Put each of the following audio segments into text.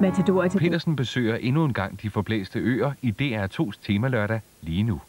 Matador til Petersen besøger endnu en gang de forblæste øer i DR2's temalørdag lige nu.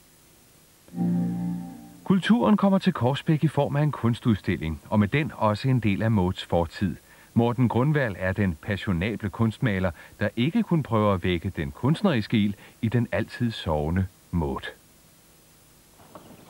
Kulturen kommer til Korsbæk i form af en kunstudstilling, og med den også en del af Måts fortid. Morten Grundvald er den passionable kunstmaler, der ikke kun prøver at vække den kunstneriske ild i den altid sovende Maud.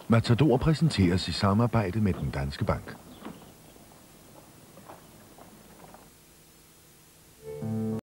Matador præsenteres i samarbejde med den Danske Bank.